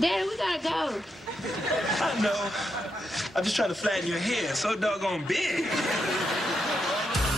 Daddy, we gotta go. I know. I'm just trying to flatten your hair. So doggone big.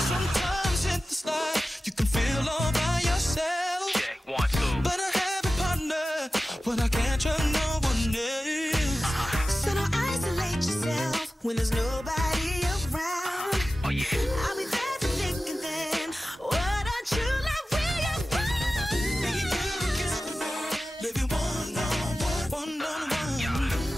Sometimes in this life, you can feel all by yourself. Check, one, two. But I have a partner when I can't trust no one else. Uh-huh. So don't isolate yourself when there's nobody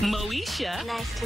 Moesha. Nice to